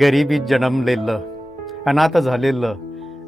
गरिबीत जन्मलेलं अनाथ झालेलं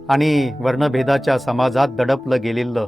आणि वर्णभेदाच्या समाजात दडपलं गेलेलं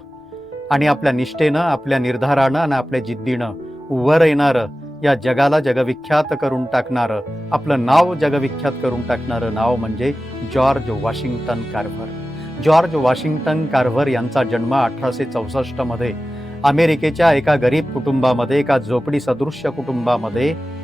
आणि आपल्या निष्ठेनं आपल्या निर्धारानं आणि आपल्या जिद्दीनं उभं येणारं या जगाला जगविख्यात करून टाकणारं आपलं नाव जगविख्यात करून टाकणारं नाव म्हणजे George Washington Carver. George Washington Carver यांचा जन्म अठराशे चौसष्टमध्ये अमेरिकेच्या एका गरीब कुटुंबामध्ये एका झोपडी सदृश्य कुटुंबामध्ये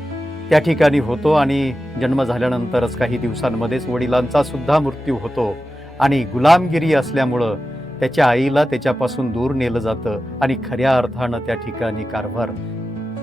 त्या ठिकाणी होतो आणि जन्म झाल्यानंतरच काही दिवसांमध्येच वडिलांचा सुद्धा मृत्यू होतो. आणि गुलामगिरी असल्यामुळं त्याच्या आईला त्याच्यापासून दूर नेलं जातं आणि खऱ्या अर्थानं त्या ठिकाणी कारभार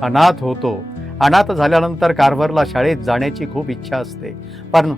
अनाथ होतो. अनाथ झाल्यानंतर कारभारला शाळेत जाण्याची खूप इच्छा असते. पण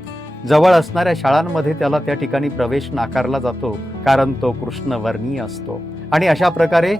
जवळ असणाऱ्या शाळांमध्ये त्याला त्या ठिकाणी प्रवेश नाकारला जातो कारण तो कृष्णवर्णीय असतो. आणि अशा प्रकारे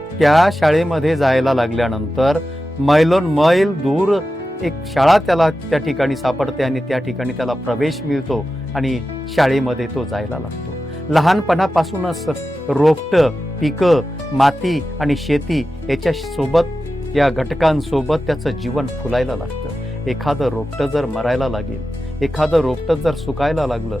त्या शाळेमध्ये जायला लागल्यानंतर मैलोन मैल दूर एक शाळा त्याला त्या ठिकाणी सापडते आणि त्या ठिकाणी त्याला प्रवेश मिळतो आणि शाळेमध्ये तो जायला लागतो. लहानपणापासूनच रोपटं पिकं माती आणि शेती याच्या सोबत या घटकांसोबत त्याचं जीवन फुलायला लागतं. एखादं रोपटं जर मरायला लागेल एखादं रोपटं जर सुकायला लागलं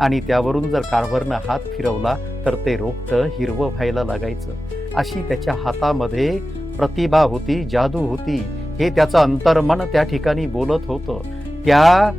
आणि त्यावरून जर कारभारनं हात फिरवला तर ते रोपटं हिरवं व्हायला लागायचं. अशी त्याच्या हातामध्ये प्रतिभा होती जादू होती हे त्याचं अंतर्मन त्या ठिकाणी बोलत होतं. त्या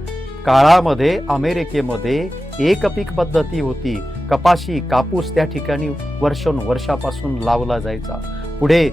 काळामध्ये अमेरिकेमध्ये एक पीक पद्धती होती. कपाशी कापूस त्या ठिकाणी वर्षानुवर्षापासून लावला जायचा. पुढे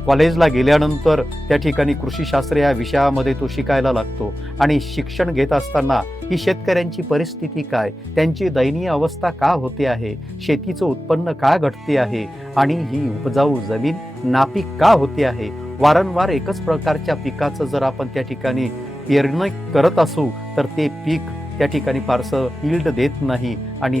कॉलेजला गेल्यानंतर त्या ठिकाणी कृषीशास्त्र या विषयामध्ये तो शिकायला लागतो. आणि शिक्षण घेत असताना ही शेतकऱ्यांची परिस्थिती काय? त्यांची दयनीय अवस्था का होते आहे? शेतीचं उत्पन्न का घटते आहे? आणि ही उपजाऊ जमीन नापीक का होते आहे? वारंवार एकच प्रकारच्या पिकाचं जर आपण त्या ठिकाणी पेरणं करत असू तर ते पीक त्या ठिकाणी फारसं इल्ड देत नाही आणि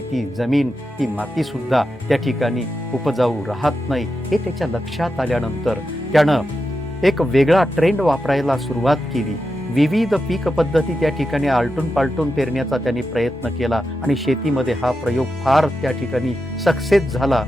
ती जमीन ती मातीसुद्धा त्या ठिकाणी उपजाऊ राहत नाही. हे त्याच्या लक्षात आल्यानंतर त्यानं एक वेगळा ट्रेंड वापरायला सुरुवात केली. विविध पीक पद्धती त्या ठिकाणी आलटून पालटून पेरण्याचा त्यांनी प्रयत्न केला आणि शेतीमध्ये हा प्रयोग फार त्या ठिकाणी सक्सेस झाला.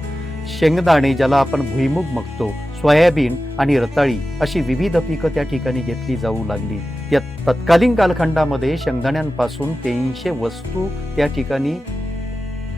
शेंगदाणे ज्याला आपण भुईमुग मगतो सोयाबीन आणि रताळी अशी विविध पिकं त्या ठिकाणी घेतली जाऊ लागली. या तत्कालीन कालखंडामध्ये शेंगदाण्यांपासून तीनशे वस्तू त्या ठिकाणी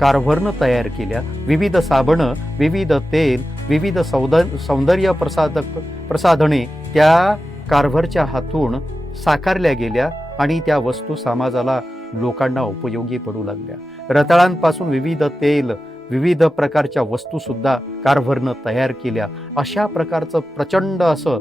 कारभारनं तयार केल्या. विविध साबणं विविध तेल विविध सौद सौंदर्य प्रसादक प्रसाधने त्या कारभारच्या हातून साकारल्या गेल्या आणि त्या वस्तू समाजाला लोकांना उपयोगी पडू लागल्या. रताळांपासून विविध तेल विविध प्रकारच्या वस्तूसुद्धा कारभरनं कारभारनं तयार केल्या. अशा प्रकारचं प्रचंड असं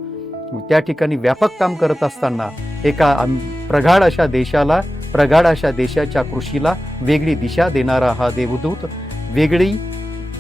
त्या ठिकाणी व्यापक काम करत असताना एका प्रगाढ अशा देशाला प्रगाढ अशा देशाच्या कृषीला वेगळी दिशा देणारा हा देवदूत वेगळी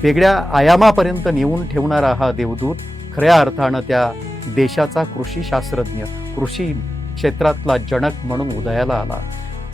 वेगळ्या आयामापर्यंत नेऊन ठेवणारा हा देवदूत खऱ्या अर्थानं त्या देशाचा कृषी शास्त्रज्ञ कृषी क्षेत्रातला जनक म्हणून उदयाला आला.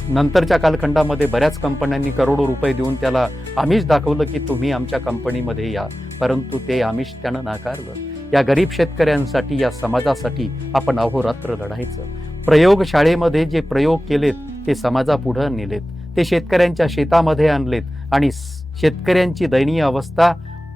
नंतरच्या कालखंडामध्ये बऱ्याच कंपन्यांनी करोडो रुपये देऊन त्याला आमिष दाखवलं की तुम्ही आमच्या कंपनीमध्ये या. परंतु ते आमिष त्यानं नाकारलं. या गरीब शेतकऱ्यांसाठी या समाजासाठी आपण अहोरात्र लढायचं. प्रयोगशाळेमध्ये जे प्रयोग केलेत ते समाजापुढं नेलेत ते शेतकऱ्यांच्या शेतामध्ये आणलेत आणि शेतकऱ्यांची दयनीय अवस्था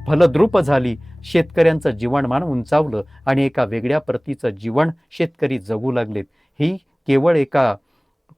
फलद्रूप झाली. शेतकऱ्यांचं जीवनमान उंचावलं आणि एका वेगळ्या प्रतीचं जीवन शेतकरी जगू लागलेत. ही केवळ एका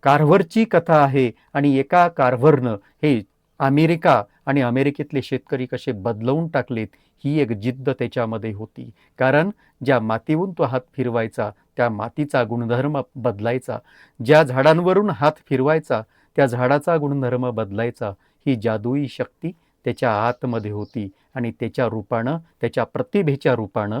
कारवरची कथा आहे आणि एका कारवरनं हे अमेरिका आणि अमेरिकेतले शेतकरी कसे बदलवून टाकलेत ही एक जिद्द त्याच्यामध्ये होती. कारण ज्या मातीहून तो हात फिरवायचा त्या मातीचा गुणधर्म बदलायचा ज्या झाडांवरून हात फिरवायचा त्या झाडाचा गुणधर्म बदलायचा ही जादुई शक्ती त्याच्या आतमध्ये होती आणि त्याच्या रूपानं त्याच्या प्रतिभेच्या रूपानं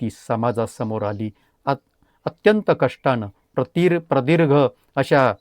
ती समाजासमोर आली. अत्यंत कष्टानं प्रतीर प्रदीर्घ अशा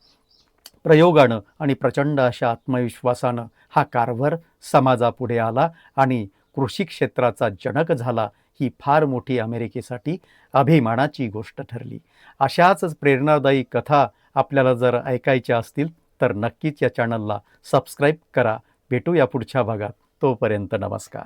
प्रयोगानं आणि प्रचंड अशा आत्मविश्वासानं हा कारभार समाजापुढे आला आणि कृषी क्षेत्राचा जनक झाला ही फार मोठी अमेरिकेसाठी अभिमानाची गोष्ट ठरली. अशाच प्रेरणादायी कथा आपल्याला जर ऐकायच्या असतील तर नक्कीच या चॅनलला सबस्क्राईब करा. भेटू या पुढच्या भागात. तोपर्यंत नमस्कार.